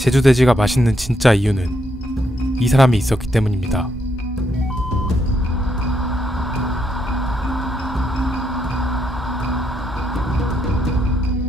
제주돼지가 맛있는 진짜 이유는 이 사람이 있었기 때문입니다.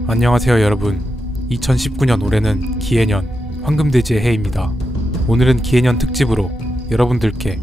안녕하세요 여러분. 2019년 올해는 기해년 황금돼지의 해입니다. 오늘은 기해년 특집으로 여러분들께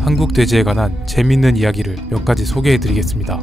한국 돼지에 관한 재밌는 이야기를 몇 가지 소개해 드리겠습니다.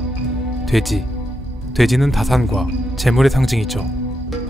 돼지. 돼지는 다산과 재물의 상징이죠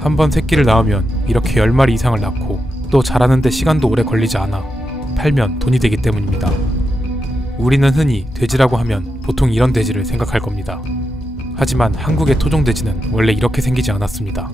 한 번 새끼를 낳으면 이렇게 10마리 이상을 낳고 또 자라는데 시간도 오래 걸리지 않아 팔면 돈이 되기 때문입니다 우리는 흔히 돼지라고 하면 보통 이런 돼지를 생각할 겁니다 하지만 한국의 토종돼지는 원래 이렇게 생기지 않았습니다.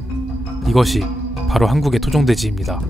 이것이 바로 한국의 토종돼지입니다.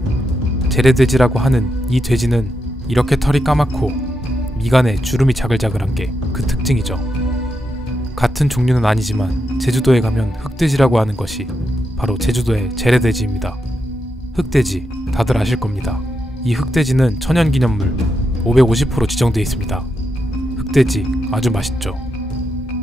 재래돼지라고 하는 이 돼지는 이렇게 털이 까맣고 미간에 주름이 자글자글한 게 그 특징이죠. 같은 종류는 아니지만 제주도에 가면 흑돼지라고 하는 것이 바로 제주도의 재래돼지입니다. 흑돼지 다들 아실 겁니다. 이 흑돼지는 천연기념물 550% 지정돼 있습니다. 흑돼지 아주 맛있죠.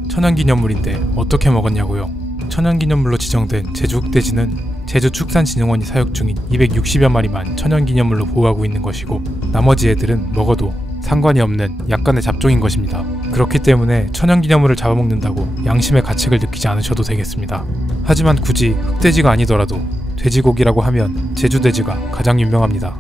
천연기념물인데 어떻게 먹었냐고요? 천연기념물로 지정된 제주 흑돼지는 제주축산진흥원이 사육 중인 260여 마리만 천연기념물로 보호하고 있는 것이고 나머지 애들은 먹어도 상관이 없는 약간의 잡종인 것입니다. 그렇기 때문에 천연기념물을 잡아먹는다고 양심의 가책을 느끼지 않으셔도 되겠습니다. 하지만 굳이 흑돼지가 아니더라도 돼지고기라고 하면 제주돼지가 가장 유명합니다.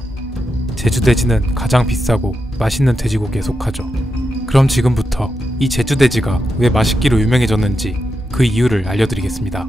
제주돼지는 가장 비싸고 맛있는 돼지고기에 속하죠. 그럼 지금부터 이 제주돼지가 왜 맛있기로 유명해졌는지 그 이유를 알려드리겠습니다.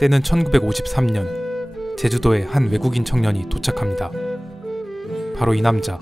때는 1953년 제주도에 한 외국인 청년이 도착합니다. 바로 이 남자.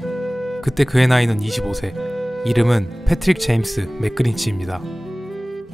그때 그의 나이는 25세. 이름은 패트릭 제임스 맥그린치입니다.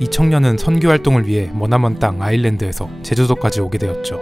이 청년은 선교 활동을 위해 머나먼 땅 아일랜드에서 제주도까지 오게 되었죠.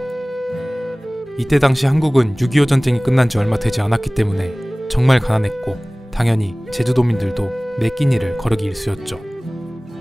이때 당시 한국은 6.25 전쟁이 끝난 지 얼마 되지 않았기 때문에 정말 가난했고 당연히 제주도민들도 매끼니를 거르기 일쑤였죠.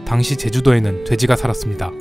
당시 제주도에는 돼지가 살았습니다.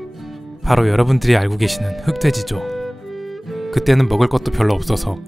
바로 여러분들이 알고 계시는 흑돼지죠. 그때는 먹을 것도 별로 없어서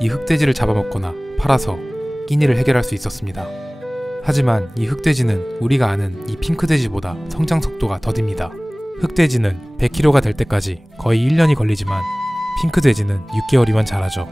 이 흑돼지를 잡아먹거나 팔아서 끼니를 해결할 수 있었습니다. 하지만 이 흑돼지는 우리가 아는 이 핑크돼지보다 성장 속도가 더딥니다. 흑돼지는 100kg가 될 때까지 거의 1년이 걸리지만 핑크돼지는 6개월이면 자라죠.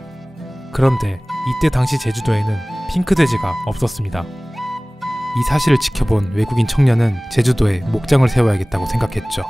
그런데 이때 당시 제주도에는 핑크돼지가 없었습니다. 이 사실을 지켜본 외국인 청년은 제주도에 목장을 세워야겠다고 생각했죠.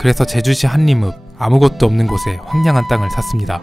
그래서 제주시 한림읍 아무것도 없는 곳에 황량한 땅을 샀습니다.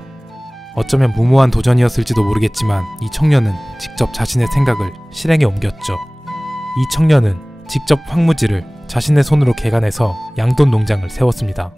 어쩌면 무모한 도전이었을지도 모르겠지만 이 청년은 직접 자신의 생각을 실행에 옮겼죠. 이 청년은 직접 황무지를 자신의 손으로 개간해서 양돈 농장을 세웠습니다.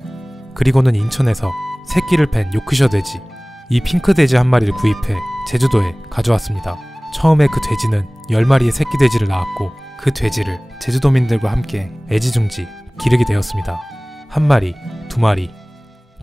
그리고는 인천에서 새끼를 팬 요크셔 돼지, 이 핑크 돼지 한 마리를 구입해 제주도에 가져왔습니다. 처음에 그 돼지는 10마리의 새끼 돼지를 낳았고 그 돼지를 제주도민들과 함께 애지중지 기르게 되었습니다. 한 마리, 두 마리.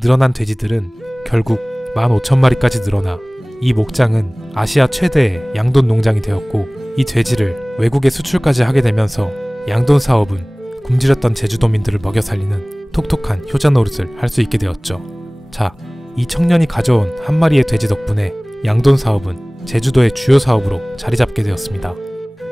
늘어난 돼지들은 결국 15,000마리까지 늘어나 이 목장은 아시아 최대의 양돈 농장이 되었고 이 돼지를 외국에 수출까지 하게 되면서 양돈 사업은 굶주렸던 제주도민들을 먹여 살리는 톡톡한 효자 노릇을 할 수 있게 되었죠. 자, 이 청년이 가져온 한 마리의 돼지 덕분에 양돈 사업은 제주도의 주요 사업으로 자리 잡게 되었습니다.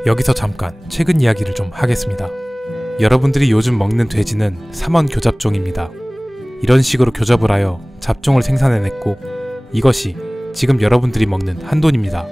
여기서 잠깐 최근 이야기를 좀 하겠습니다. 여러분들이 요즘 먹는 돼지는 삼원 교잡종입니다. 이런 식으로 교잡을 하여 잡종을 생산해냈고 이것이 지금 여러분들이 먹는 한돈입니다.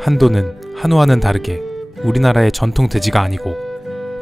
한돈은 한우와는 다르게 우리나라의 전통 돼지가 아니고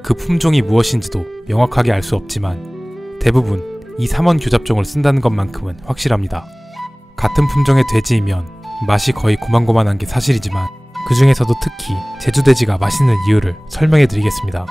그 품종이 무엇인지도 명확하게 알 수 없지만 대부분 이 삼원 교잡종을 쓴다는 것만큼은 확실합니다. 같은 품종의 돼지이면 맛이 거의 고만고만한 게 사실이지만 그 중에서도 특히 제주돼지가 맛있는 이유를 설명해 드리겠습니다.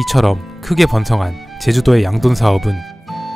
이처럼 크게 번성한 제주도의 양돈 사업은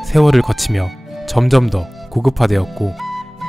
세월을 거치며 점점 더 고급화되었고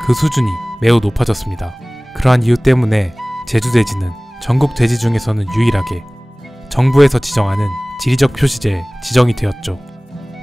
그 수준이 매우 높아졌습니다. 그러한 이유 때문에 제주돼지는 전국 돼지 중에서는 유일하게 정부에서 지정하는 지리적 표시제에 지정이 되었죠.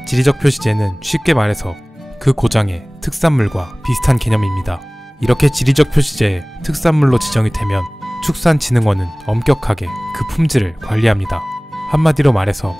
지리적 표시제는 쉽게 말해서 그 고장의 특산물과 비슷한 개념입니다. 이렇게 지리적 표시제에 특산물로 지정이 되면 축산진흥원은 엄격하게 그 품질을 관리합니다. 한마디로 말해서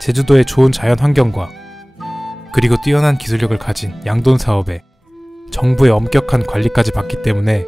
제주도의 좋은 자연 환경과 그리고 뛰어난 기술력을 가진 양돈 사업에 정부의 엄격한 관리까지 받기 때문에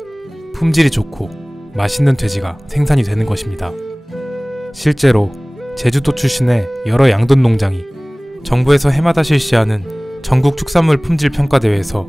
품질이 좋고 맛있는 돼지가 생산이 되는 것입니다. 실제로 제주도 출신의 여러 양돈 농장이 정부에서 해마다 실시하는 전국 축산물 품질 평가 대회에서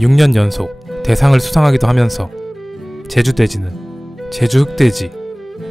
6년 연속 대상을 수상하기도 하면서 제주 돼지는 제주 흑돼지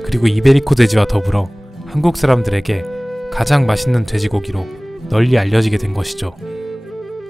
그리고 이베리코 돼지와 더불어 한국 사람들에게 가장 맛있는 돼지고기로 널리 알려지게 된 것이죠.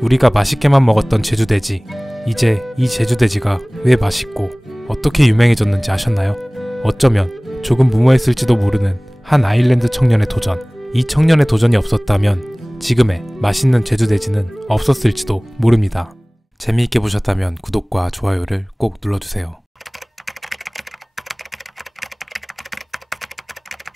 우리가 맛있게만 먹었던 제주 돼지 이제 이 제주 돼지가 왜 맛있고 어떻게 유명해졌는지 아셨나요? 어쩌면 조금 무모했을지도 모르는 한 아일랜드 청년의 도전. 이 청년의 도전이 없었다면 지금의 맛있는 제주 돼지는 없었을지도 모릅니다. 재미있게 보셨다면 구독과 좋아요를 꼭 눌러주세요.